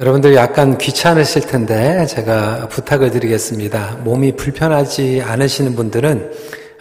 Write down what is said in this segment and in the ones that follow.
여러분들 약간 귀찮으실 텐데 제가 부탁을 드리겠습니다. 몸이 불편하지 않으시는 분들은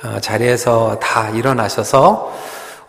어, 자리에서 다 일어나셔서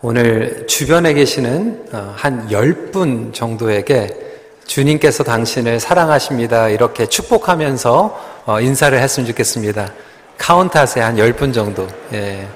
오늘 주변에 계시는 어, 한 10분 정도에게 주님께서 당신을 사랑하십니다. 이렇게 축복하면서 어, 인사를 했으면 좋겠습니다. 카운트 하세요. 한 10분 정도. 예.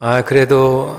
아, 그래도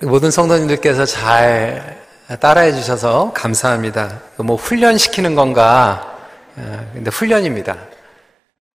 모든 성도님들께서 잘 따라해 주셔서 감사합니다. 뭐 훈련시키는 건가? 아, 근데 훈련입니다.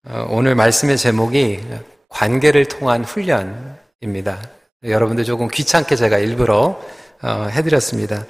어, 오늘 말씀의 제목이 관계를 통한 훈련입니다. 여러분들 조금 귀찮게 제가 일부러 어, 해드렸습니다.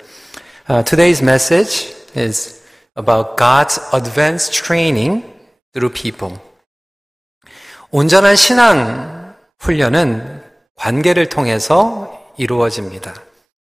Uh, today's message is about God's advanced training through people. 온전한 신앙 훈련은 관계를 통해서 이루어집니다.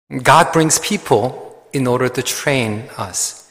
God brings people in order to train us.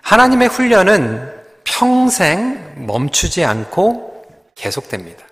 하나님의 훈련은 평생 멈추지 않고 계속됩니다.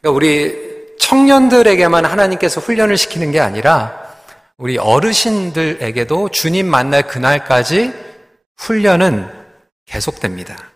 그러니까 우리 청년들에게만 하나님께서 훈련을 시키는 게 아니라 우리 어르신들에게도 주님 만날 그날까지 훈련은 계속됩니다.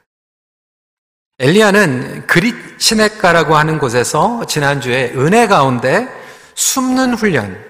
엘리야는 그릿 시냇가라고 하는 곳에서 지난주에 은혜 가운데 숨는 훈련,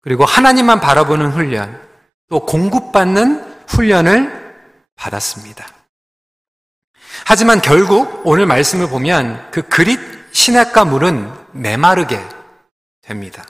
그리고 하나님만 바라보는 훈련, 또 공급받는 훈련을 받았습니다. 하지만 결국 오늘 말씀을 보면 그 그릿 시냇가 물은 메마르게 됩니다.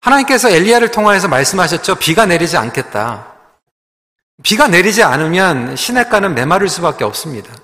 하나님께서 엘리야를 통하여서 말씀하셨죠. 비가 내리지 않겠다. 비가 내리지 않으면 시냇가는 메마를 수밖에 없습니다.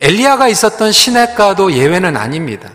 엘리야가 있었던 시냇가도 예외는 아닙니다.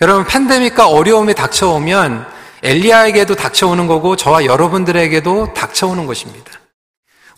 여러분 팬데믹과 어려움이 닥쳐오면 엘리야에게도 닥쳐오는 거고 저와 여러분들에게도 닥쳐오는 것입니다.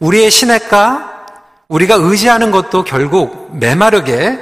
우리의 시냇가 우리가 의지하는 것도 결국 메마르게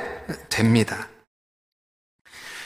됩니다.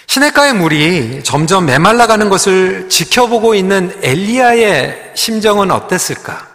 시냇가의 물이 점점 메말라가는 것을 지켜보고 있는 엘리야의 심정은 어땠을까?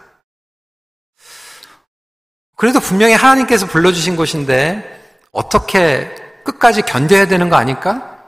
그래도 분명히 하나님께서 불러주신 곳인데 어떻게 끝까지 견뎌야 되는 거 아닐까?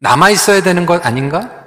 남아 있어야 되는 것 아닌가?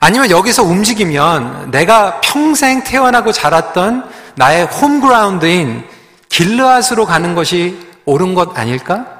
아니면 여기서 움직이면 내가 평생 태어나고 자랐던 나의 홈그라운드인 길르앗으로 가는 것이 옳은 것 아닐까?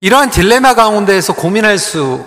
이러한 딜레마 가운데에서 고민할 수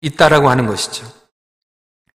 있다라고 하는 것이죠.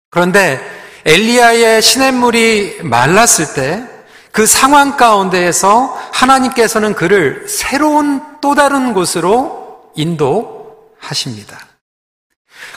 그런데 엘리야의 시냇물이 말랐을 때 그 상황 가운데에서 하나님께서는 그를 새로운 또 다른 곳으로 인도하십니다.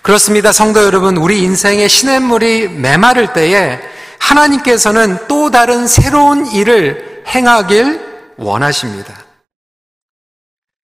그렇습니다. 성도 여러분, 우리 인생의 시냇물이 메마를 때에 하나님께서는 또 다른 새로운 일을 행하길 원하십니다.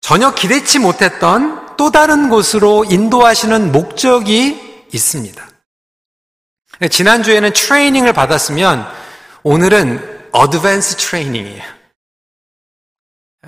전혀 기대치 못했던 또 다른 곳으로 인도하시는 목적이 있습니다. 지난주에는 트레이닝을 받았으면 오늘은 어드밴스 트레이닝이에요.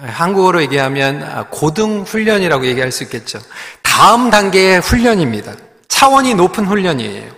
한국어로 얘기하면 고등 훈련이라고 얘기할 수 있겠죠. 다음 단계의 훈련입니다. 차원이 높은 훈련이에요.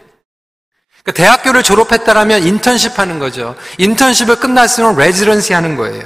그러니까 대학교를 졸업했다라면 인턴십 하는 거죠. 인턴십을 끝났으면 레지던시 하는 거예요.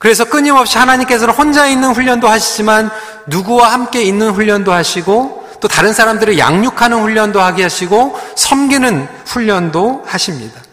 그래서 끊임없이 하나님께서는 혼자 있는 훈련도 하시지만 누구와 함께 있는 훈련도 하시고 또 다른 사람들을 양육하는 훈련도 하게 하시고 섬기는 훈련도 하십니다.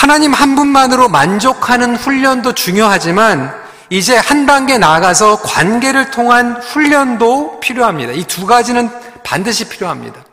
하나님 한 분만으로 만족하는 훈련도 중요하지만 이제 한 단계 나아가서 관계를 통한 훈련도 필요합니다. 이 두 가지는 반드시 필요합니다.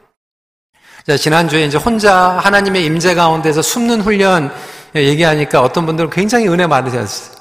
자, 지난주에 이제 혼자 하나님의 임재 가운데서 숨는 훈련 얘기하니까 어떤 분들은 굉장히 은혜 많으셨어요.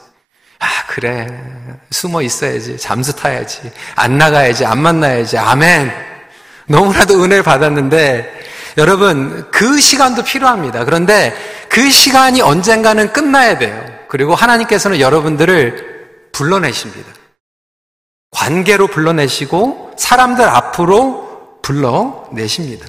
아, 그래. 숨어 있어야지. 잠수 타야지. 안 나가야지. 안 만나야지. 아멘. 너무나도 은혜를 받았는데 여러분, 그 시간도 필요합니다. 그런데 그 시간이 언젠가는 끝나야 돼요. 그리고 하나님께서는 여러분들을 불러내십니다. 관계로 불러내시고 사람들 앞으로 불러내십니다.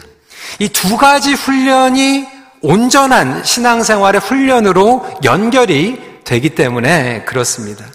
이 두 가지 훈련이 온전한 신앙생활의 훈련으로 연결이 되기 때문에 그렇습니다.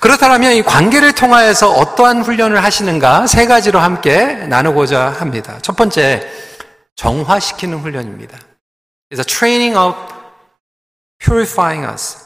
그렇다면 이 관계를 통하여서 어떠한 훈련을 하시는가 세 가지로 함께 나누고자 합니다. 첫 번째, 정화시키는 훈련입니다. 그래서 training of purifying us.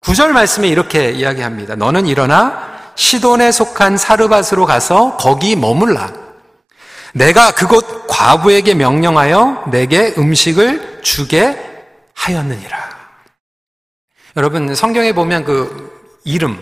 구절 말씀에 이렇게 이야기합니다. 너는 일어나 시돈에 속한 사르밧으로 가서 거기 머물라. 내가 그곳 과부에게 명령하여 내게 음식을 주게 하였느니라. 여러분 성경에 보면 그 이름에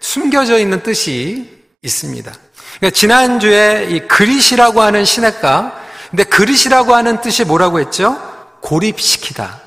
숨겨져 있는 뜻이 있습니다. 그러니까 지난주에 이 그릿이라고 하는 시냇가, 근데 그릿이라고 하는 뜻이 뭐라고 했죠? 고립시키다.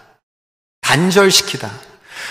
단절시키다.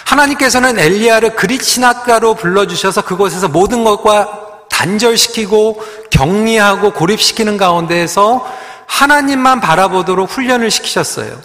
하나님께서는 엘리야를 그릿 신학가로 불러주셔서 그곳에서 모든 것과 단절시키고 격리하고 고립시키는 가운데에서 하나님만 바라보도록 훈련을 시키셨어요.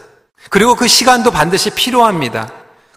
그리고 그 시간도 반드시 필요합니다.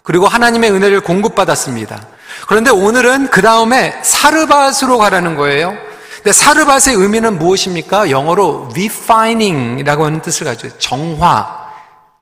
그리고 하나님의 은혜를 공급받았습니다. 그런데 오늘은 그 다음에 사르밧으로 가라는 거예요. 근데 사르밧의 의미는 무엇입니까? 영어로 refining이라고 하는 뜻을 가지고. 정화,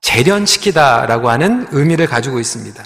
재련시키다라고 하는 의미를 가지고 있습니다.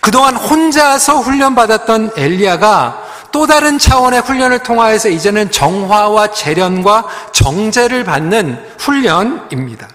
그동안 혼자서 훈련받았던 엘리야가 또 다른 차원의 훈련을 통하여서 이제는 정화와 재련과 정제를 받는 훈련입니다.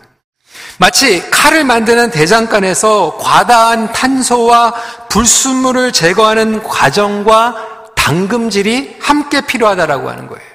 마치 칼을 만드는 대장간에서 과다한 탄소와 불순물을 제거하는 과정과 당금질이 함께 필요하다라고 하는 거예요.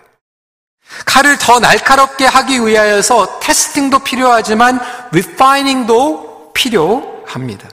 칼을 더 날카롭게 하기 위하여서 testing도 필요하지만 refining도 필요합니다.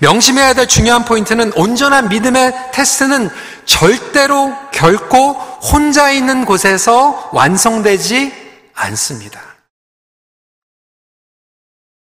명심해야 될 중요한 포인트는 온전한 믿음의 테스트는 절대로 결코 혼자 있는 곳에서 완성되지 않습니다.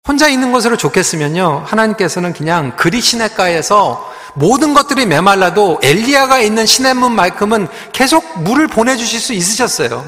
혼자 있는 곳으로 족했으면요. 하나님께서는 그냥 그리 시냇가에서 모든 것들이 메말라도 엘리야가 있는 시냇물만큼은 계속 물을 보내주실 수 있으셨어요.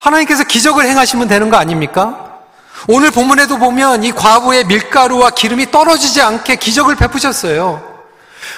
하나님께서 기적을 행하시면 되는 거 아닙니까? 오늘 본문에도 보면 이 과부의 밀가루와 기름이 떨어지지 않게 기적을 베푸셨어요.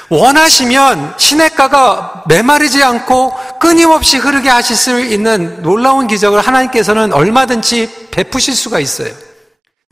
원하시면 시냇가가 메마르지 않고 끊임없이 흐르게 하실 수 있는 놀라운 기적을 하나님께서는 얼마든지 베푸실 수가 있어요.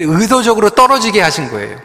의도적으로 떨어지게 하신 거예요.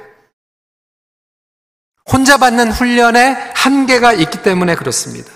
혼자 받는 훈련에 한계가 있기 때문에 그렇습니다.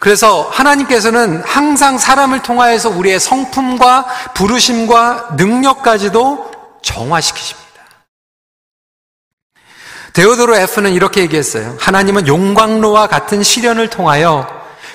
그래서 하나님께서는 항상 사람을 통하여서 우리의 성품과 부르심과 능력까지도 정화시키십니다. 데오도로 F는 이렇게 얘기했어요. 하나님은 용광로와 같은 시련을 통하여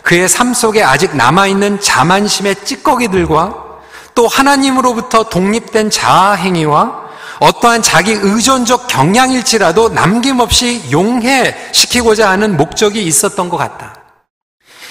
그의 삶 속에 아직 남아있는 자만심의 찌꺼기들과 또 하나님으로부터 독립된 자아 행위와 어떠한 자기 의존적 경향일지라도 남김없이 용해시키고자 하는 목적이 있었던 것 같다.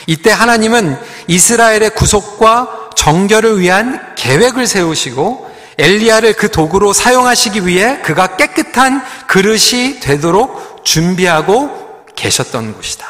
이때 하나님은 이스라엘의 구속과 정결을 위한 계획을 세우시고 엘리야를 그 도구로 사용하시기 위해 그가 깨끗한 그릇이 되도록 준비하고 계셨던 곳이다.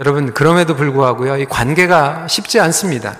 여러분, 그럼에도 불구하고요, 이 관계가 쉽지 않습니다.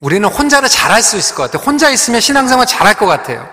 우리는 혼자를 잘할 수 있을 것 같아요. 혼자 있으면 신앙생활 잘할 것 같아요.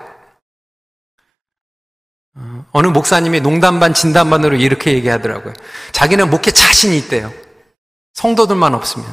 어, 어느 목사님이 농담 반 진담 반으로 이렇게 얘기하더라고요. 자기는 목회 자신이 있대요. 성도들만 없으면.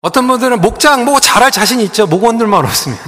어떤 분들은 목장 뭐 잘할 자신이 있죠. 목원들만 없으면.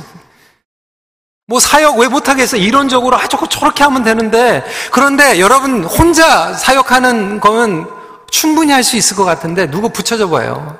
뭐 사역 왜 못하겠어? 이론적으로 아 저거 저렇게 하면 되는데 그런데 여러분 혼자 사역하는 거는 충분히 할 수 있을 것 같은데 누구 붙여줘 봐요.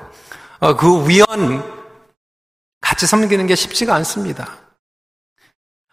어, 그 위원 같이 섬기는 게 쉽지가 않습니다.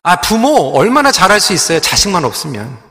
아, 부모 얼마나 잘할 수 있어요? 자식만 없으면.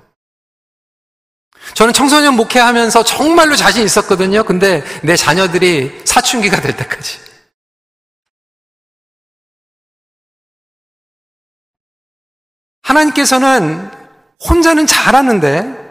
저는 청소년 목회하면서 정말로 자신 있었거든요. 근데 내 자녀들이 사춘기가 될 때까지. 하나님께서는 혼자는 잘하는데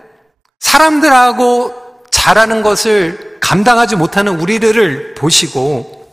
사람들하고 잘하는 것을 감당하지 못하는 우리들을 보시고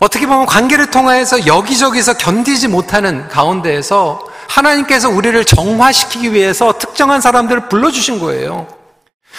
어떻게 보면 관계를 통해서 여기저기서 견디지 못하는 가운데에서 하나님께서 우리를 정화시키기 위해서 특정한 사람들을 불러주신 거예요.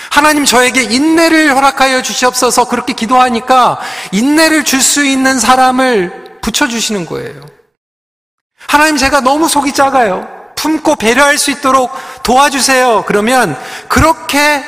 하나님 저에게 인내를 허락하여 주시옵소서 그렇게 기도하니까 인내를 줄 수 있는 사람을 붙여주시는 거예요. 하나님 제가 너무 속이 작아요. 품고 배려할 수 있도록 도와주세요. 그러면 그렇게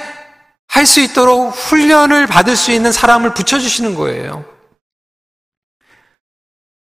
할할수 있도록 훈련을 받을 수 있는 사람을 붙여주시는 거예요.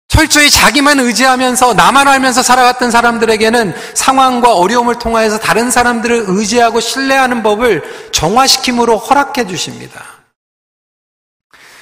철저히 자기만 의지하면서 나만 알면서 살아갔던 사람들에게는 상황과 어려움을 통하여서 다른 사람들을 의지하고 신뢰하는 법을 정화시킴으로 허락해 주십니다.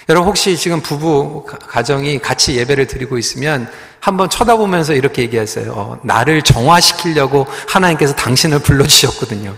여러분 혹시 지금 부부 가정이 같이 예배를 드리고 있으면 한번 쳐다보면서 이렇게 얘기하세요. 어, 나를 정화시키려고 하나님께서 당신을 불러주셨거든요.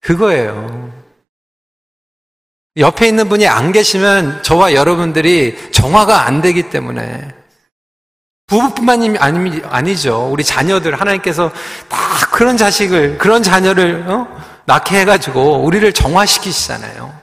그거예요. 옆에 있는 분이 안 계시면 저와 여러분들이 정화가 안 되기 때문에 부부뿐만 아니, 아니죠. 우리 자녀들 하나님께서 다 그런 자식을 그런 자녀를 어? 낳게 해가지고 우리를 정화시키시잖아요.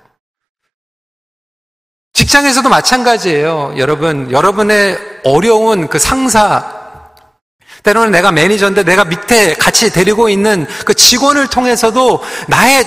직장에서도 마찬가지예요. 여러분, 여러분의 어려운 그 상사, 때로는 내가 매니저인데 내가 밑에 같이 데리고 있는 그 직원을 통해서도 나의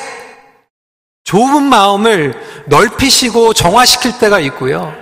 좁은 마음을 넓히시고 정화시킬 때가 있고요.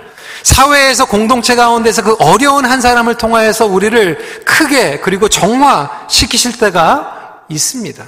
사회에서 공동체 가운데서 그 어려운 한 사람을 통하여서 우리를 크게 그리고 정화시키실 때가 있습니다.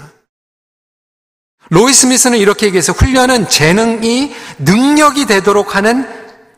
로이 스 미스는 이렇게 얘기해서 훈련은 재능이 능력이 되도록 하는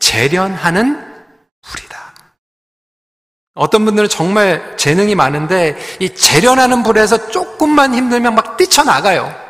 재련하는 불이다. 어떤 분들은 정말 재능이 많은데 이 재련하는 불에서 조금만 힘들면 막 뛰쳐나가요.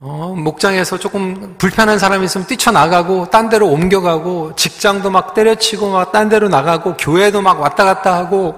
어, 목장에서 조금 불편한 사람이 있으면 뛰쳐나가고, 딴 데로 옮겨가고, 직장도 막 때려치고, 막 딴 데로 나가고, 교회도 막 왔다 갔다 하고,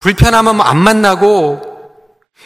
불편하면 안 만나고,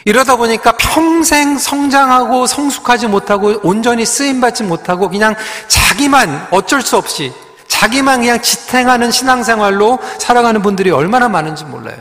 이러다 보니까 평생 성장하고 성숙하지 못하고 온전히 쓰임받지 못하고 그냥 자기만 어쩔 수 없이 자기만 그냥 지탱하는 신앙생활로 살아가는 분들이 얼마나 많은지 몰라요.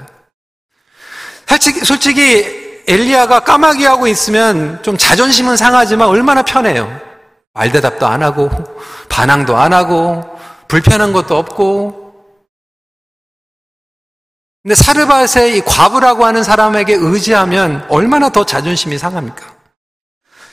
솔직히, 솔직히 엘리야가 까마귀 하고 있으면 좀 자존심은 상하지만 얼마나 편해요. 말대답도 안 하고, 반항도 안 하고, 불편한 것도 없고. 근데 사르밧의 이 과부라고 하는 사람에게 의지하면 얼마나 더 자존심이 상합니까?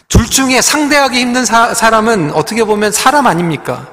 둘 중에 상대하기 힘든 사, 사람은 어떻게 보면 사람 아닙니까?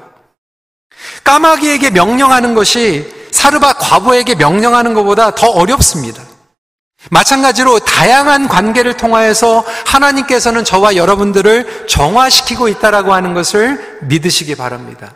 까마귀에게 명령하는 것이 사르밧 과부에게 명령하는 것보다 더 어렵습니다. 마찬가지로 다양한 관계를 통하여서 하나님께서는 저와 여러분들을 정화시키고 있다라고 하는 것을 믿으시기 바랍니다.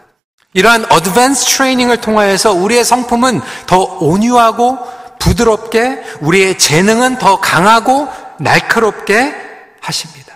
이러한 어드밴스 트레이닝을 통하여서 우리의 성품은 더 온유하고 부드럽게 우리의 재능은 더 강하고 날카롭게 하십니다.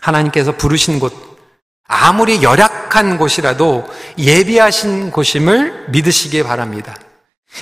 하나님께서 부르신 곳, 아무리 열악한 곳이라도 예비하신 곳임을 믿으시기 바랍니다.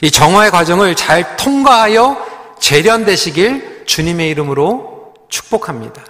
이 정화의 과정을 잘 통과하여 재련되시길 주님의 이름으로 축복합니다.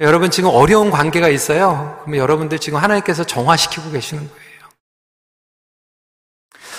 여러분 지금 어려운 관계가 있어요. 그럼 여러분들 지금 하나님께서 정화시키고 계시는 거예요.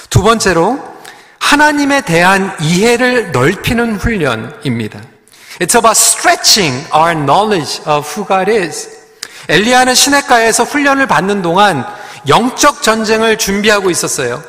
두 번째로 하나님에 대한 이해를 넓히는 훈련입니다. It's about stretching our knowledge of who God is. 엘리야는 시냇가에서 훈련을 받는 동안 영적 전쟁을 준비하고 있었어요.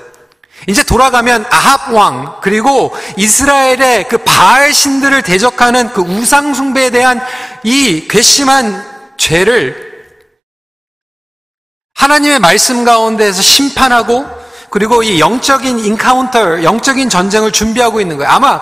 이제 돌아가면 아합 왕 그리고 이스라엘의 그 바알 신들을 대적하는 그 우상 숭배에 대한 이 괘씸한 죄를 하나님의 말씀 가운데에서 심판하고 그리고 이 영적인 인카운터, 영적인 전쟁을 준비하고 있는 거예요. 아마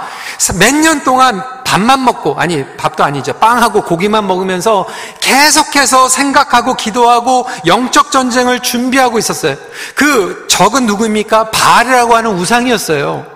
몇 년 동안 밥만 먹고, 아니, 밥도 아니죠. 빵하고 고기만 먹으면서 계속해서 생각하고 기도하고 영적 전쟁을 준비하고 있었어요. 그 적은 누구입니까? 바알이라고 하는 우상이었어요.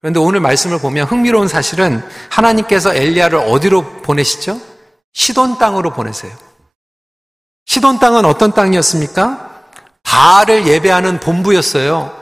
그런데 오늘 말씀을 보면 흥미로운 사실은 하나님께서 엘리야를 어디로 보내시죠? 시돈 땅으로 보내세요. 시돈 땅은 어떤 땅이었습니까? 바알을 예배하는 본부였어요.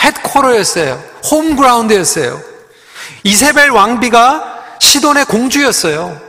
헤드코러였어요. 홈그라운드였어요. 이세벨 왕비가 시돈의 공주였어요.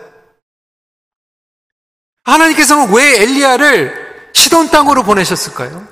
하나님께서는 왜 엘리야를 시돈 땅으로 보내셨을까요?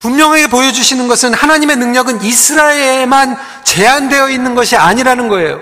분명하게 보여주시는 것은 하나님의 능력은 이스라엘에만 제한되어 있는 것이 아니라는 거예요.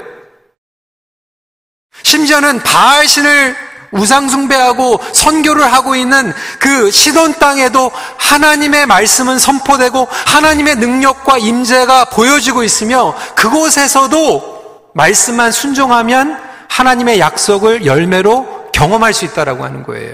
심지어는 바알신을 우상숭배하고 선교를 하고 있는 그 시돈 땅에도 하나님의 말씀은 선포되고 하나님의 능력과 임재가 보여지고 있으며 그곳에서도 말씀만 순종하면 하나님의 약속을 열매로 경험할 수 있다라고 하는 거예요.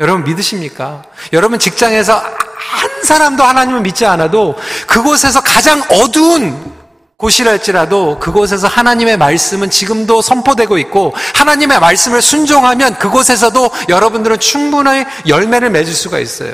여러분 믿으십니까? 여러분 직장에서 한 사람도 하나님을 믿지 않아도 그곳에서 가장 어두운 곳이랄지라도 그곳에서 하나님의 말씀은 지금도 선포되고 있고 하나님의 말씀을 순종하면 그곳에서도 여러분들은 충분히 열매를 맺을 수가 있어요.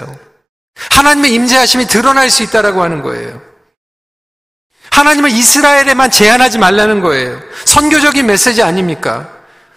하나님의 임재하심이 드러날 수 있다라고 하는 거예요. 하나님은 이스라엘에만 제한하지 말라는 거예요. 선교적인 메시지 아닙니까?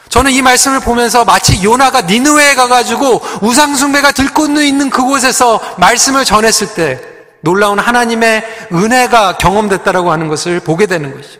저는 이 말씀을 보면서 마치 요나가 니느웨에 가가지고 우상숭배가 들꽃누 있는 그곳에서 말씀을 전했을 때 놀라운 하나님의 은혜가 경험됐다라고 하는 것을 보게 되는 것이죠.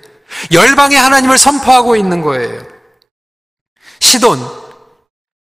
열방의 하나님을 선포하고 있는 거예요. 시돈,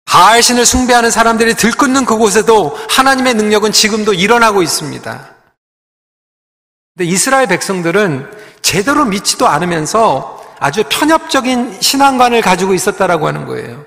바알 신을 숭배하는 사람들이 들끓는 그곳에도 하나님의 능력은 지금도 일어나고 있습니다. 근데 이스라엘 백성들은 제대로 믿지도 않으면서 아주 편협적인 신앙관을 가지고 있었다라고 하는 거예요.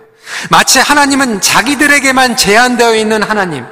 마치 하나님은 자기들에게만 제한되어 있는 하나님,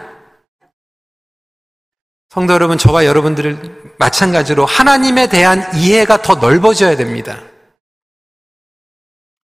성도 여러분, 저와 여러분들을 마찬가지로 하나님에 대한 이해가 더 넓어져야 됩니다.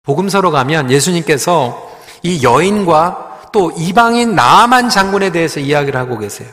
복음서로 가면 예수님께서 이 여인과 또 이방인 나아만 장군에 대해서 이야기를 하고 계세요.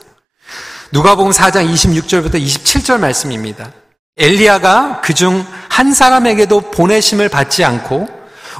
누가복음 4장 26절부터 27절 말씀입니다. 엘리야가 그중 한 사람에게도 보내심을 받지 않고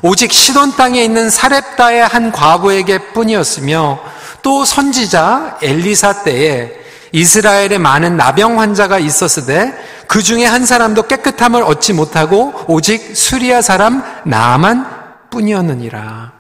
오직 시돈 땅에 있는 사렙다의 한 과부에게 뿐이었으며 또 선지자 엘리사 때에 이스라엘에 많은 나병 환자가 있었으되 그 중에 한 사람도 깨끗함을 얻지 못하고 오직 수리아 사람 나만 뿐이었느니라.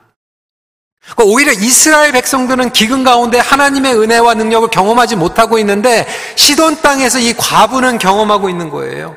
그러니까 오히려 이스라엘 백성들은 기근 가운데 하나님의 은혜와 능력을 경험하지 못하고 있는데 시돈 땅에서 이 과부는 경험하고 있는 거예요.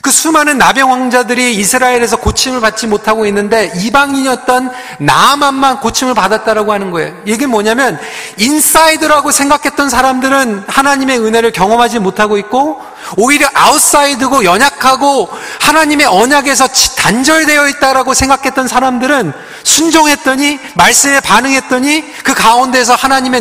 그 수많은 나병 환자들이 이스라엘에서 고침을 받지 못하고 있는데 이방인이었던 나아만만 고침을 받았다라고 하는 거예요. 이게 뭐냐면 insider라고 생각했던 사람들은 하나님의 은혜를 경험하지 못하고 있고 오히려 outsider고 연약하고 하나님의 언약에서 단절되어 있다라고 생각했던 사람들은 순종했더니 말씀에 반응했더니 그 가운데서 하나님의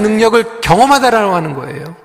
능력을 경험하다라고 하는 거예요.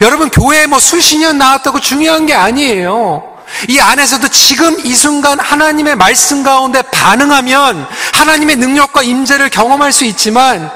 여러분, 교회에 뭐 수십 년 나왔다고 중요한 게 아니에요. 이 안에서도 지금 이 순간 하나님의 말씀 가운데 반응하면 하나님의 능력과 임재를 경험할 수 있지만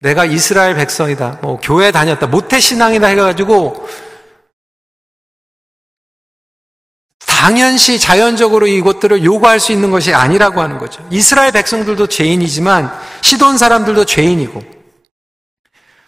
내가 이스라엘 백성이다. 뭐 교회 다녔다. 모태 신앙이다 해 가지고 당연시 자연적으로 이것들을 요구할 수 있는 것이 아니라고 하는 거죠. 이스라엘 백성들도 죄인이지만 시돈 사람들도 죄인이고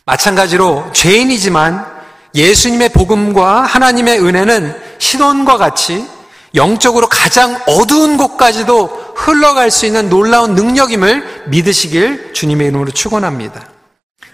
마찬가지로 죄인이지만 예수님의 복음과 하나님의 은혜는 신혼과 같이 영적으로 가장 어두운 곳까지도 흘러갈 수 있는 놀라운 능력임을 믿으시길 주님의 이름으로 축원합니다.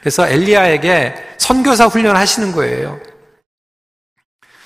그래서 엘리야에게 선교사 훈련하시는 거예요.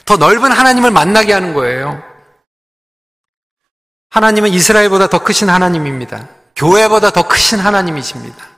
더 넓은 하나님을 만나게 하는 거예요. 하나님은 이스라엘보다 더 크신 하나님입니다. 교회보다 더 크신 하나님이십니다.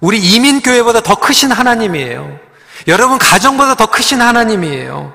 우리 이민교회보다 더 크신 하나님이에요. 여러분 가정보다 더 크신 하나님이에요.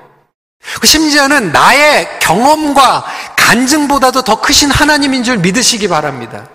그 심지어는 나의 경험과 간증보다도 더 크신 하나님인 줄 믿으시기 바랍니다.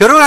여러분,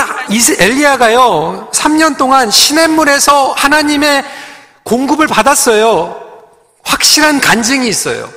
엘리야가요, 3년 동안 시냇물에서 하나님의 공급을 받았어요. 확실한 간증이 있어요.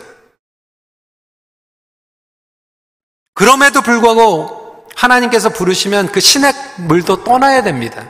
그럼에도 불구하고 하나님께서 부르시면 그 시냇물도 떠나야 됩니다.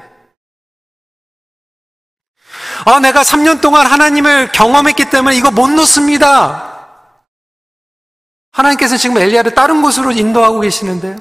아, 내가 3년 동안 하나님을 경험했기 때문에 이거 못 놓습니다. 하나님께서 지금 엘리야를 다른 곳으로 인도하고 계시는데요.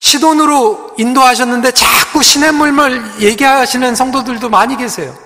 시돈으로 인도하셨는데 자꾸 시냇물을 얘기하시는 성도들도 많이 계세요.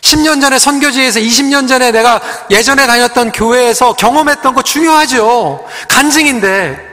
10년 전에 선교지에서 20년 전에 내가 예전에 다녔던 교회에서 경험했던 거 중요하죠. 간증인데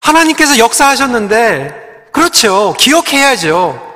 하나님께서 역사하셨는데 그렇죠. 기억해야죠.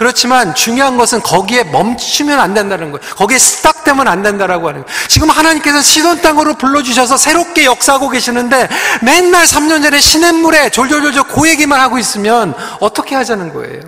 그렇지만 중요한 것은 거기에 멈추면 안 된다는 거예요. 거기에 스탁되면 안 된다라고 하는 거예요. 지금 하나님께서 시돈 땅으로 불러주셔서 새롭게 역사하고 계시는데 맨날 3년 전에 시냇물에 졸졸졸졸 고 얘기만 하고 있으면 어떻게 하자는 거예요?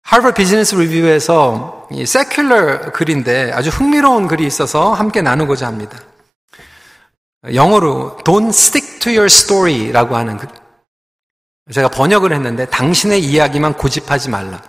하버드 비즈니스 리뷰에서 이 세큘러 글인데 아주 흥미로운 글이 있어서 함께 나누고자 합니다. 영어로 Don't stick to your story라고 하는 그 제가 번역을 했는데 당신의 이야기만 고집하지 말라.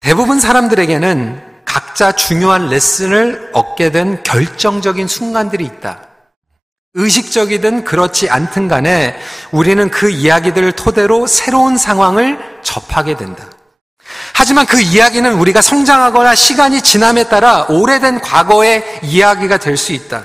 대부분 사람들에게는 각자 중요한 레슨을 얻게 된 결정적인 순간들이 있다. 의식적이든 그렇지 않든 간에 우리는 그 이야기들을 토대로 새로운 상황을 접하게 된다. 하지만 그 이야기는 우리가 성장하거나 시간이 지남에 따라 오래된 과거의 이야기가 될 수 있다.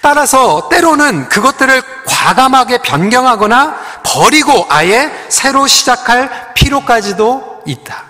따라서 때로는 그것들을 과감하게 변경하거나 버리고 아예 새로 시작할 필요까지도 있다.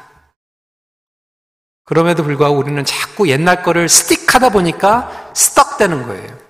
그럼에도 불구하고 우리는 자꾸 옛날 거를 스틱하다 보니까 스떡되는 거예요.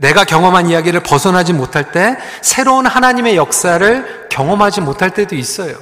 내가 경험한 이야기를 벗어나지 못할 때 새로운 하나님의 역사를 경험하지 못할 때도 있어요.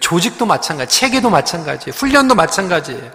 조직도 마찬가지, 체계도 마찬가지, 훈련도 마찬가지예요.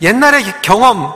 옛날의 경험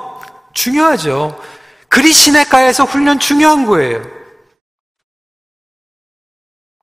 중요하죠. 그리 시내가에서 훈련 중요한 거예요.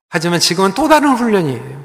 하지만 지금은 또 다른 훈련이에요.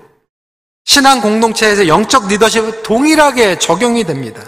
신앙 공동체에서 영적 리더십 동일하게 적용이 됩니다.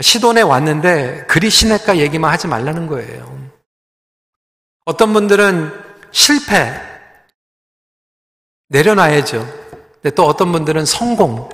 시돈에 왔는데 그리 시내가 얘기만 하지 말라는 거예요. 어떤 분들은 실패 내려놔야죠. 근데 또 어떤 분들은 성공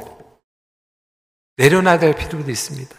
내려놔야 될 필요도 있습니다.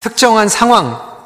특정한 상황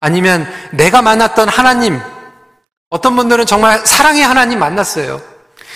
아니면 내가 만났던 하나님 어떤 분들은 정말 사랑의 하나님 만났어요.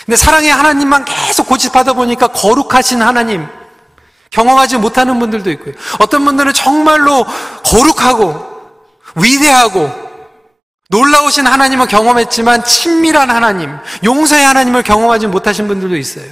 근데 사랑의 하나님만 계속 고집하다 보니까 거룩하신 하나님 경험하지 못하는 분들도 있고요. 어떤 분들은 정말로 거룩하고 위대하고 놀라우신 하나님을 경험했지만 친밀한 하나님, 용서의 하나님을 경험하지 못하신 분들도 있어요.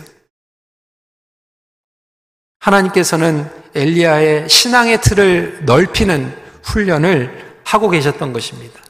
하나님께서는 엘리야의 신앙의 틀을 넓히는 훈련을 하고 계셨던 것입니다.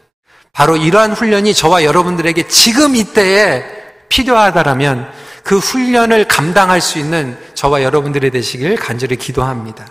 바로 이러한 훈련이 저와 여러분들에게 지금 이때에 필요하다라면 그 훈련을 감당할 수 있는 저와 여러분들이 되시길 간절히 기도합니다.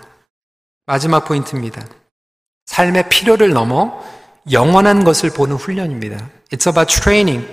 마지막 포인트입니다. 삶의 필요를 넘어 영원한 것을 보는 훈련입니다. It's about training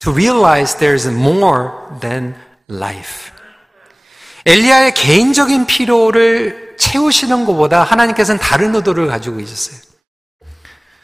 to realize there's more than life. 엘리야의 개인적인 필요를 채우시는 것보다 하나님께서는 다른 의도를 가지고 계셨어요.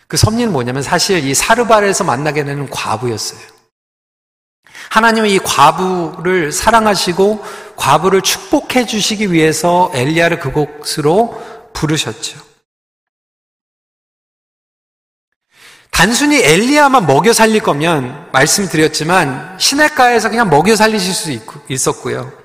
그 섭리는 뭐냐면 사실 이 사르발에서 만나게 되는 과부였어요. 하나님은 이 과부를 사랑하시고 과부를 축복해 주시기 위해서 엘리야를 그곳으로 부르셨죠. 단순히 엘리야만 먹여 살릴 거면 말씀드렸지만 시냇가에서 그냥 먹여 살리실 수 있었고요.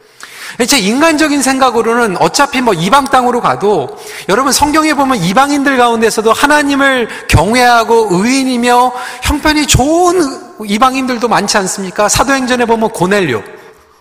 제 인간적인 생각으로는 어차피 뭐 이방 땅으로 가도 여러분 성경에 보면 이방인들 가운데서도 하나님을 경외하고 의인이며 형편이 좋은 이방인들도 많지 않습니까? 사도행전에 보면 고넬료.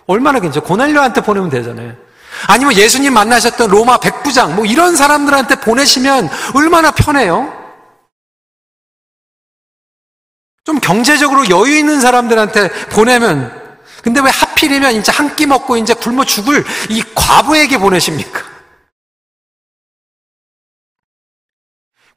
얼마나 괜찮아. 고넬료한테 보내면 되잖아요. 아니면 예수님 만나셨던 로마 백부장, 뭐 이런 사람들한테 보내시면 얼마나 편해요? 좀 경제적으로 여유 있는 사람들한테 보내면, 근데 왜 하필이면 이제 한 끼 먹고 이제 굶어 죽을 이 과부에게 보내십니까?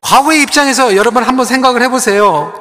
과부의 입장에서 여러분 한번 생각을 해보세요.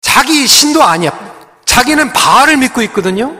자기 신도 아니야. 자기는 바알을 믿고 있거든요.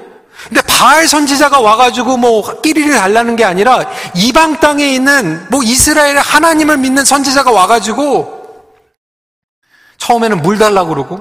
근데 바알 선지자가 와가지고 뭐 끼리를 달라는 게 아니라 이방 땅에 있는 뭐 이스라엘 하나님을 믿는 선지자가 와가지고 처음에는 물 달라고 그러고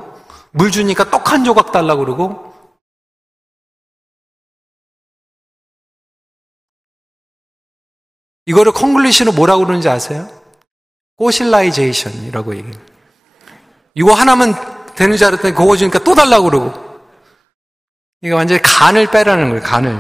물 주니까 떡 한 조각 달라고 그러고 이거를 콩글리시로 뭐라고 그러는지 아세요? 꼬실라이제이션이라고 얘기해요. 이거 하나면 되는 줄 알았더니 그거 주니까 또 달라고 그러고. 이거 완전히 간을 빼라는 거예요, 간을.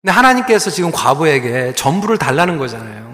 근데 하나님께서 지금 과부에게 전부를 달라는 거잖아요.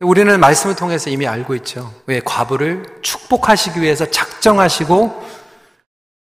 우리는 말씀을 통해서 이미 알고 있죠. 왜 과부를 축복하시기 위해서 작정하시고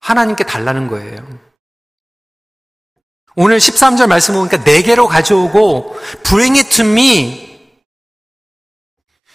하나님께 달라는 거예요. 오늘 13절 말씀 보니까 내게로 가져오고 bring it to me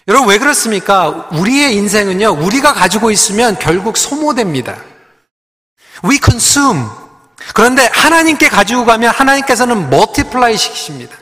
여러분 왜 그렇습니까? 우리의 인생은요, 우리가 가지고 있으면 결국 소모됩니다. We consume. 그런데 하나님께 가지고 가면 하나님께서는 multiply 시키십니다.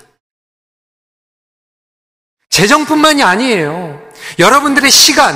재정뿐만이 아니에요. 여러분들의 시간,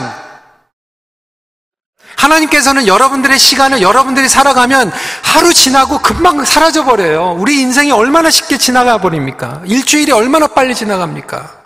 하나님께서는 여러분들의 시간을 여러분들이 살아가면 하루 지나고 금방 사라져 버려요. 우리 인생이 얼마나 쉽게 지나가 버립니까? 일주일이 얼마나 빨리 지나갑니까?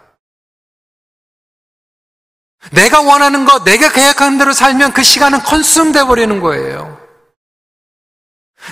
내가 원하는 것, 내가 계획하는 대로 살면 그 시간은 컨숨돼 버리는 거예요.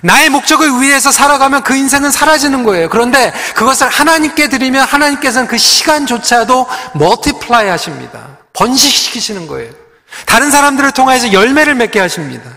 나의 목적을 위해서 살아가면 그 인생은 사라지는 거예요. 그런데 그것을 하나님께 드리면 하나님께서는 그 시간조차도 multiply 하십니다. 번식시키시는 거예요. 다른 사람들을 통해서 열매를 맺게 하십니다.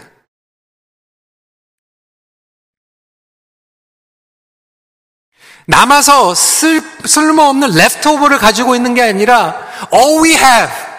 남아서 쓸, 쓸모없는 leftover를 가지고 있는 게 아니라 all we have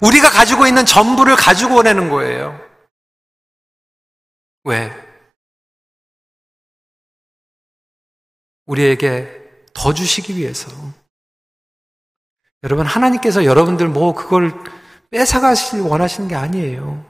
우리가 가지고 있는 전부를 가지고 오라는 거예요. 왜? 우리에게 더 주시기 위해서. 여러분, 하나님께서 여러분들 뭐 그걸 뺏어가시기 원하시는 게 아니에요.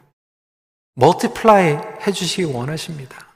multiply 해주시기 원하십니다.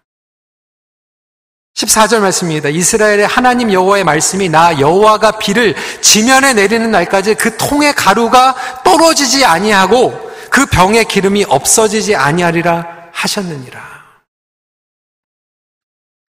14절 말씀입니다. 이스라엘의 하나님 여호와의 말씀이 나 여호와가 비를 지면에 내리는 날까지 그 통의 가루가 떨어지지 아니하고 그 병의 기름이 없어지지 아니하리라 하셨느니라.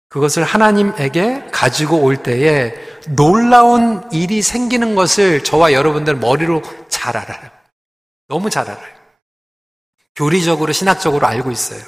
그것을 하나님에게 가지고 올 때에 놀라운 일이 생기는 것을 저와 여러분들 머리로 잘 알아요. 너무 잘 알아요. 교리적으로, 신학적으로 알고 있어요.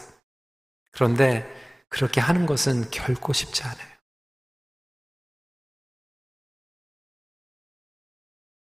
그런데 그렇게 하는 것은 결코 쉽지 않아요.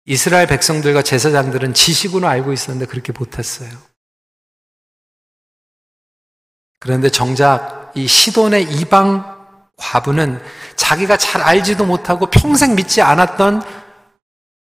이스라엘 백성들과 제사장들은 지식으로 알고 있었는데 그렇게 못했어요. 그런데 정작 이 시돈의 이방 과부는 자기가 잘 알지도 못하고 평생 믿지 않았던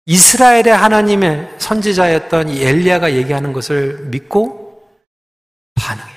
이스라엘의 하나님의 선지자였던 이 엘리야가 얘기하는 것을 믿고 반응해요.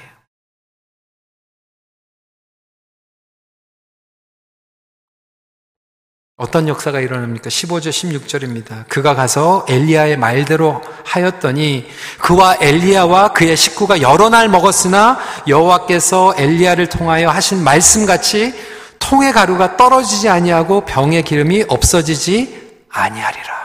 어떤 역사가 일어납니까? 15절, 16절입니다. 그가 가서 엘리야의 말대로 하였더니 그와 엘리야와 그의 식구가 여러 날 먹었으나 여호와께서 엘리야를 통하여 하신 말씀같이 통의 가루가 떨어지지 아니하고 병의 기름이 없어지지 아니하리라.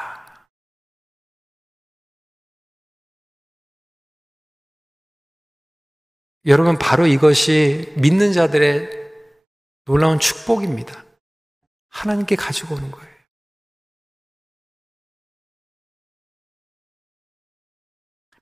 여러분, 바로 이것이 믿는 자들의 놀라운 축복입니다. 하나님께 가지고 오는 거예요.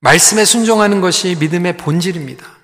말씀에 순종하는 것이 믿음의 본질입니다.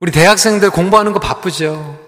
우리 대학생들 공부하는 거 바쁘죠.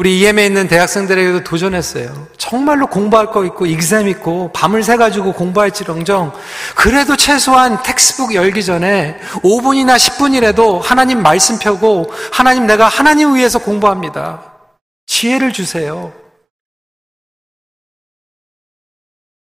우리 EM에 있는 대학생들에게도 도전했어요. 정말로 공부할 거 있고, 익셈 있고, 밤을 새가지고 공부할지렁정, 그래도 최소한 텍스북 열기 전에 5분이나 10분이라도 하나님 말씀 펴고, 하나님 내가 하나님 위해서 공부합니다. 지혜를 주세요.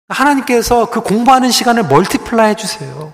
하나님께서 그 공부하는 시간을 multiply 해주세요.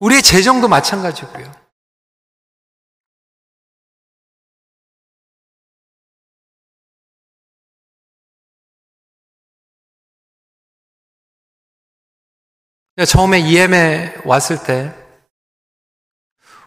우리의 재정도 마찬가지고요. 처음에 EM에 왔을 때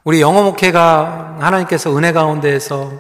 우리 영어 목회가 하나님께서 은혜 가운데에서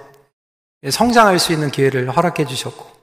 성장할 수 있는 기회를 허락해 주셨고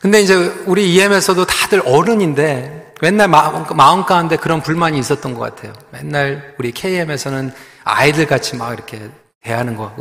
근데 이제 우리 EM에서도 다들 어른인데 맨날 마음, 가운데 그런 불만이 있었던 것 같아요. 맨날 우리 KM에서는 아이들 같이 막 이렇게 대하는 거.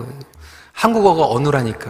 한국어가 어눌하니까.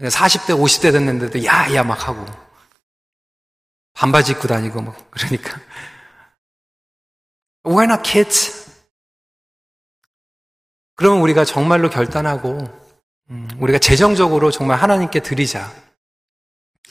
40대, 50대 됐는데도 야, 야, 막 하고. 반바지 입고 다니고 뭐, 그러니까. We're not kids. 그러면 우리가 정말로 결단하고, 음, 우리가 재정적으로 정말 하나님께 드리자.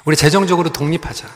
우리 재정적으로 독립하자.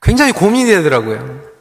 굉장히 고민이 되더라고요.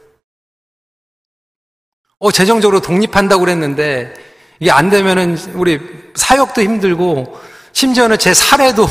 어, 재정적으로 독립한다고 그랬는데, 이게 안 되면은 우리 사역도 힘들고, 심지어는 제 사례도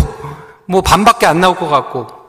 뭐 반밖에 안 나올 것 같고,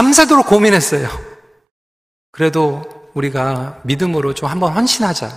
밤새도록 고민했어요. 그래도 우리가 믿음으로 좀 한번 헌신하자.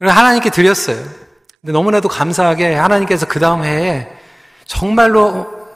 하나님께 드렸어요. 근데 너무나도 감사하게 하나님께서 그 다음 해에 정말로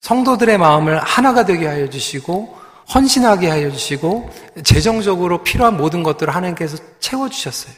성도들의 마음을 하나가 되게 하여 주시고 헌신하게 하여 주시고 재정적으로 필요한 모든 것들을 하나님께서 채워 주셨어요.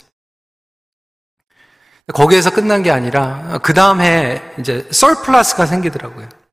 거기에서 끝난 게 아니라 그 다음 해 이제 썰플러스가 생기더라고요.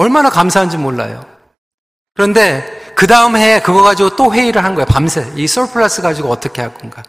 얼마나 감사한지 몰라요. 그런데 그 다음 해 그거 가지고 또 회의를 한 거예요. 밤새 이 썰플러스 가지고 어떻게 할 건가?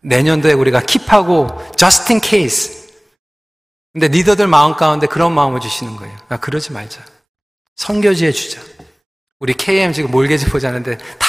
내년도에 우리가 킵하고 just in case 근데 리더들 마음 가운데 그런 마음을 주시는 거예요. 아, 그러지 말자. 성교지에 주자. 우리 KM 지금 몰개지 보자는데 다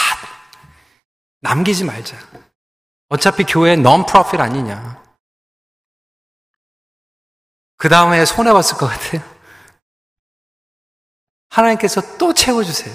남기지 말자. 어차피 교회 넌 프로필 아니냐. 그 다음에 손해봤을 것 같아요. 하나님께서 또 채워주세요.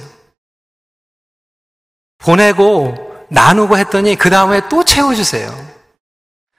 보내고 나누고 했더니 그 다음에 또 채워주세요.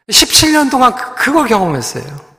17년 동안 그, 그걸 경험했어요.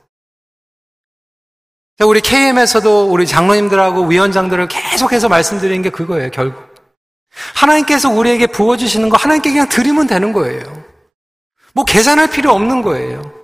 우리 KM에서도 우리 장로님들하고 위원장들을 계속해서 말씀드리는 게 그거예요, 결국. 하나님께서 우리에게 부어주시는 거 하나님께 그냥 드리면 되는 거예요. 뭐 계산할 필요 없는 거예요.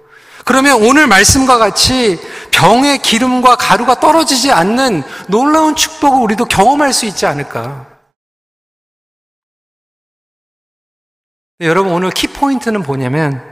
그러면 오늘 말씀과 같이 병의 기름과 가루가 떨어지지 않는 놀라운 축복을 우리도 경험할 수 있지 않을까. 여러분 오늘 키포인트는 뭐냐면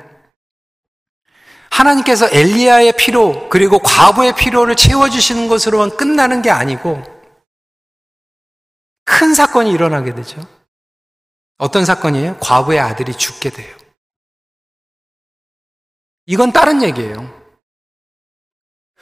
하나님께서 엘리야의 피로 그리고 과부의 피로를 채워주시는 것으로만 끝나는 게 아니고 큰 사건이 일어나게 되죠. 어떤 사건이에요? 과부의 아들이 죽게 돼요. 이건 다른 얘기예요.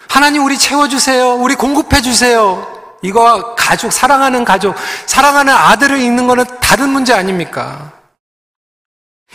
하나님 우리 채워주세요. 우리 공급해주세요. 이거 가족, 사랑하는 가족, 사랑하는 아들을 잃는 거는 다른 문제 아닙니까?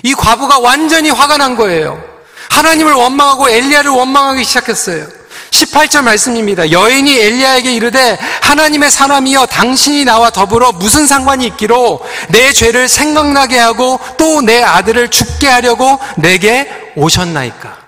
이 과부가 완전히 화가 난 거예요. 하나님을 원망하고 엘리야를 원망하기 시작했어요. 18절 말씀입니다. 여인이 엘리야에게 이르되 하나님의 사람이여 당신이 나와 더불어 무슨 상관이 있기로 내 죄를 생각나게 하고 또 내 아들을 죽게 하려고 내게 오셨나이까.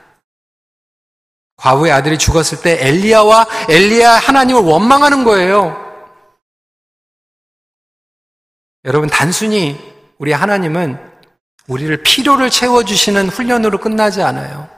과부의 아들이 죽었을 때 엘리야와 엘리야 하나님을 원망하는 거예요. 여러분 단순히 우리 하나님은 우리를 필요를 채워 주시는 훈련으로 끝나지 않아요.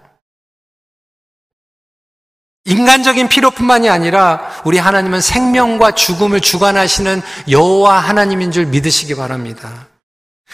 인간적인 필요뿐만이 아니라 우리 하나님은 생명과 죽음을 주관하시는 여호와 하나님인 줄 믿으시기 바랍니다.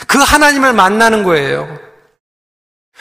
그 하나님을 만나는 거예요.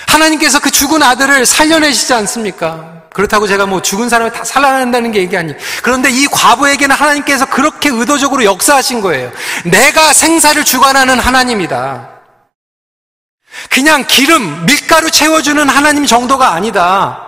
하나님께서 그 죽은 아들을 살려내시지 않습니까? 그렇다고 제가 뭐 죽은 사람을 다 살아낸다는 게 얘기 아니. 그런데 이 과부에게는 하나님께서 그렇게 의도적으로 역사하신 거예요. 내가 생사를 주관하는 하나님이다. 그냥 기름, 밀가루 채워주는 하나님 정도가 아니다.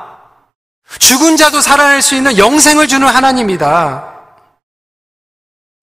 죽은 자도 살아날 수 있는 영생을 주는 하나님이다.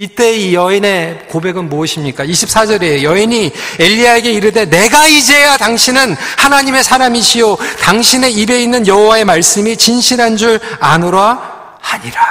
이때 이 여인의 고백은 무엇입니까? 24절에 여인이 엘리야에게 이르되 내가 이제야 당신은 하나님의 사람이시요 당신의 입에 있는 여호와의 말씀이 진실한 줄 아노라 하니라.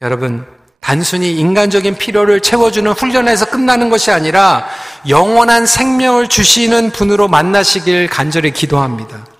여러분 단순히 인간적인 필요를 채워주는 훈련에서 끝나는 것이 아니라 영원한 생명을 주시는 분으로 만나시길 간절히 기도합니다.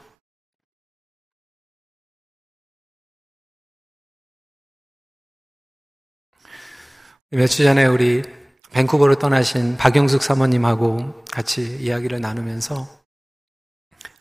며칠 전에 우리 밴쿠버로 떠나신 박영숙 사모님하고 같이 이야기를 나누면서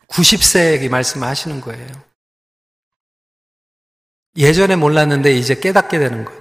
90세에게 말씀을 하시는 거예요. 예전에 몰랐는데 이제 깨닫게 되는 것.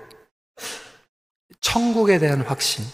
천국에 대한 확신,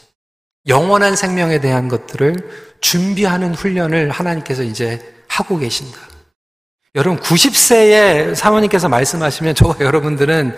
영원한 생명에 대한 것들을 준비하는 훈련을 하나님께서 이제 하고 계신다. 여러분, 90세에 사모님께서 말씀하시면 저와 여러분들은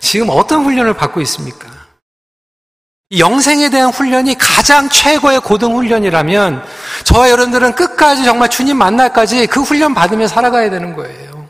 지금 어떤 훈련을 받고 있습니까? 영생에 대한 훈련이 가장 최고의 고등 훈련이라면 저와 여러분들은 끝까지 정말 주님 만날까지 그 훈련 받으며 살아가야 되는 거예요.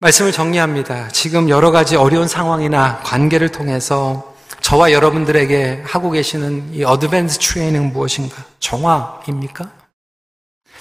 말씀을 정리합니다. 지금 여러 가지 어려운 상황이나 관계를 통해서 저와 여러분들에게 하고 계시는 이 어드밴스 트레이닝 무엇인가? 정화입니까?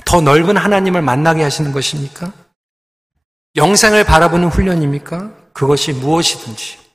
더 넓은 하나님을 만나게 하시는 것입니까? 영생을 바라보는 훈련입니까? 그것이 무엇이든지.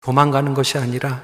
도망가는 것이 아니라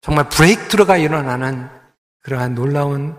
정말 브레이크 트루가 일어나는 그러한 놀라운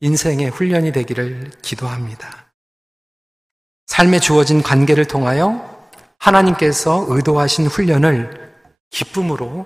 인생의 훈련이 되기를 기도합니다. 삶에 주어진 관계를 통하여 하나님께서 의도하신 훈련을 기쁨으로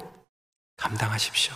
감당하십시오.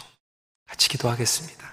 같이 기도하겠습니다.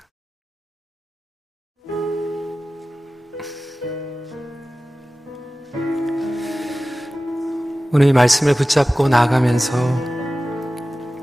오늘 이 말씀을 붙잡고 나아가면서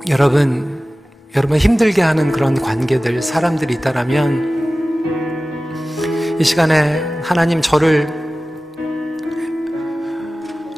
여러분, 여러분 힘들게 하는 그런 관계들, 사람들이 있다라면 이 시간에 하나님 저를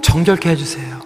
정결케 해주세요.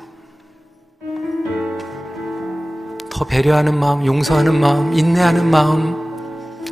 더 배려하는 마음, 용서하는 마음, 인내하는 마음,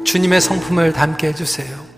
주님의 성품을 담게 해주세요.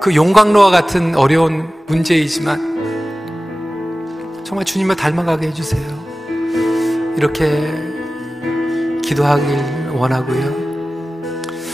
그 용광로와 같은 어려운 문제이지만 정말 주님을 닮아가게 해주세요. 이렇게 기도하길 원하고요.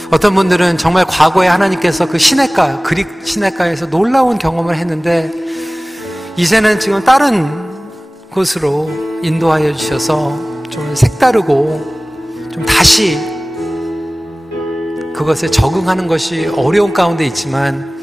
어떤 분들은 정말 과거에 하나님께서 그 시내가, 그릭 시내가에서 놀라운 경험을 했는데, 이제는 지금 다른 곳으로 인도하여 주셔서 좀 색다르고, 좀 다시 그것에 적응하는 것이 어려운 가운데 있지만,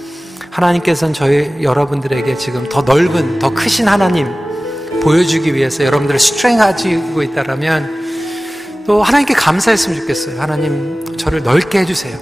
하나님께서는 저희 여러분들에게 지금 더 넓은, 더 크신 하나님 보여주기 위해서 여러분들을 스트렝하지고 있다라면, 또 하나님께 감사했으면 좋겠어요. 하나님, 저를 넓게 해주세요.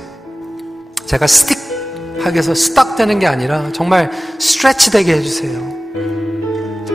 제가 스틱하게 해서 스탁 되는 게 아니라 정말 스트레치 되게 해주세요.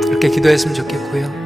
이렇게 기도했으면 좋겠고요.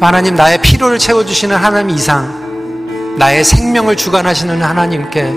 하나님, 나의 피로를 채워주시는 하나님 이상, 나의 생명을 주관하시는 하나님께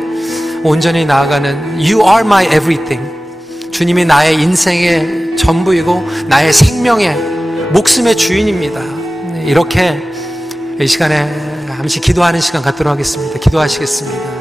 온전히 나아가는 You are my everything. 주님이 나의 인생의 전부이고 나의 생명의 목숨의 주인입니다. 이렇게 이 시간에 잠시 기도하는 시간 갖도록 하겠습니다. 기도하시겠습니다.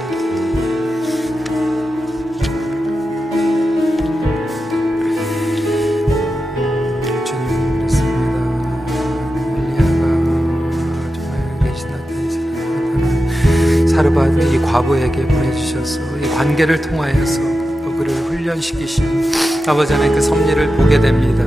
사르바드 이 과부에게 보내주셔서 이 관계를 통하여서 또 그를 훈련시키신 아버지 하나님 그 섭리를 보게 됩니다.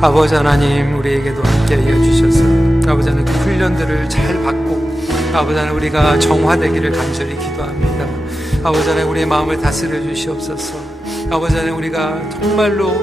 아버지 하나님 우리에게도 함께 이어주셔서 아버지 하나님 그 훈련들을 잘 받고 아버지 하나님 우리가 정화되기를 간절히 기도합니다. 아버지 하나님 우리의 마음을 다스려 주시옵소서. 아버지 하나님 우리가 정말로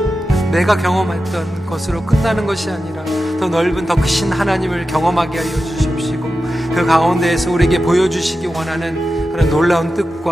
내가 경험했던 것으로 끝나는 것이 아니라 더 넓은 더 크신 하나님을 경험하게 하여 주십시고 그 가운데에서 우리에게 보여주시기 원하는 그런 놀라운 뜻과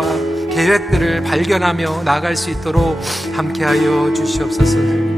계획들을 발견하며 나갈 수 있도록 함께하여 주시옵소서.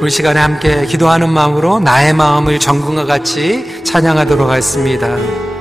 우리 시간에 함께 기도하는 마음으로 나의 마음을 정금과 같이 찬양하도록 하겠습니다.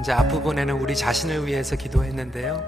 이제 앞부분에는 우리 자신을 위해서 기도했는데요.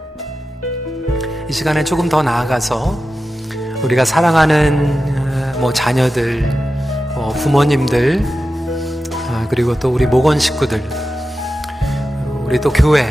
이 시간에 조금 더 나아가서 우리가 사랑하는 어, 뭐 자녀들, 뭐 부모님들, 어, 그리고 또 우리 모건 식구들, 우리 또 교회,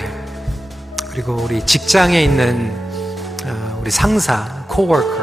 그리고 우리 직장에 있는 어, 우리 상사, 코워커,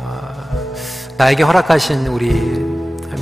어, 나에게 허락하신 우리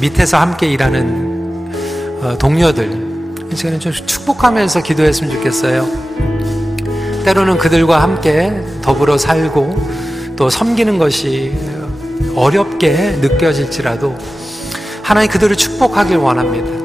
밑에서 함께 일하는 어, 동료들, 이 시간에 좀 축복하면서 기도했으면 좋겠어요. 때로는 그들과 함께 더불어 살고 또 섬기는 것이 어렵게 느껴질지라도 하나님 그들을 축복하길 원합니다.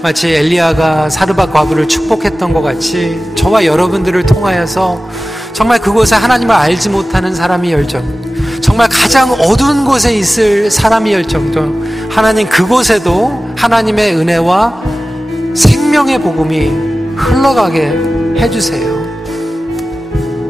마치 엘리야가 사르밧 과부를 축복했던 것 같이 저와 여러분들을 통하여서 정말 그곳에 하나님을 알지 못하는 사람이 열정, 정말 가장 어두운 곳에 있을 사람이 열정도 하나님 그곳에도 하나님의 은혜와 생명의 복음이 흘러가게 해주세요.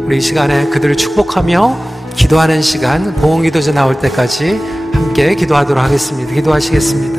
우리 이 시간에 그들을 축복하며 기도하는 시간, 보험기도제 나올 때까지 함께 기도하도록 하겠습니다. 기도하시겠습니다.